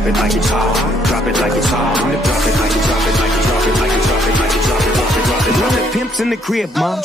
drop it like it's hot. Drop it like it's hot. Drop it like it, drop it like it, drop it like it, drop it like it, drop it, drop it, drop it, drop it. Pimps in the crib, mom.